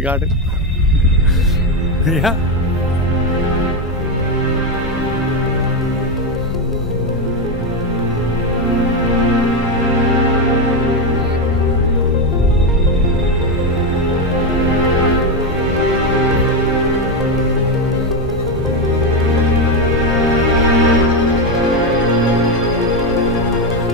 Got it. yeah.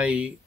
My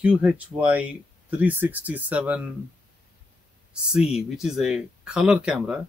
QHY 367C, which is a color camera,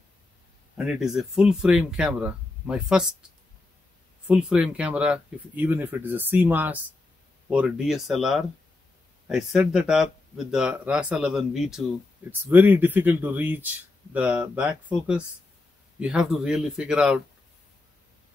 and it is a full frame camera. My first full frame camera, if, even if it is a CMOS or a DSLR. I set that up with the RASA 11 V2. It's very difficult to reach the back focus. You have to really figure out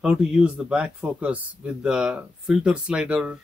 how to use the back focus with the filter slider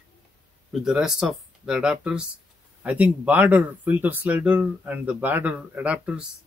with the rest of the adapters. I think Baader filter slider and the Baader adapters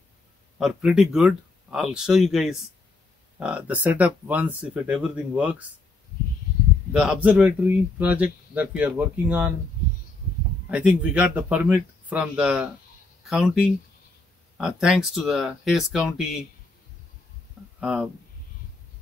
are pretty good. I'll show you guys uh, the setup once if it everything works. The observatory project that we are working on, I think we got the permit from the county uh, thanks to the Hayes County uh,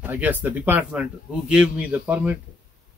I guess the department who gave me the permit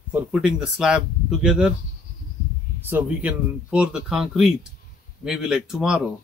for putting the slab together so we can pour the concrete maybe like tomorrow.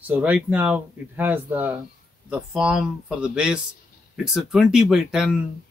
So right now it has the the form for the base. It's a 20 by 10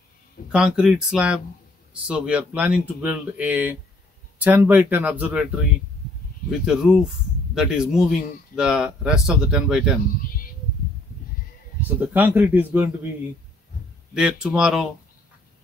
concrete slab. So we are planning to build a 10 by 10 observatory with a roof that is moving the rest of the 10 by 10. So the concrete is going to be there tomorrow.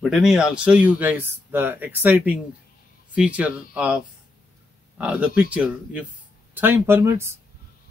But anyway, I'll show you guys the exciting feature of uh, the picture. If time permits,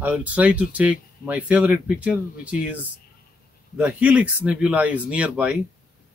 I will try to take my favorite picture, which is the Helix Nebula is nearby.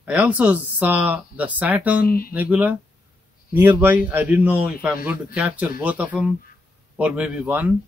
I also saw the Saturn Nebula nearby. I didn't know if I'm going to capture both of them or maybe one.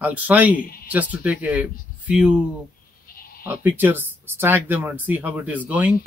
I'll try just to take a few uh, pictures, stack them and see how it is going.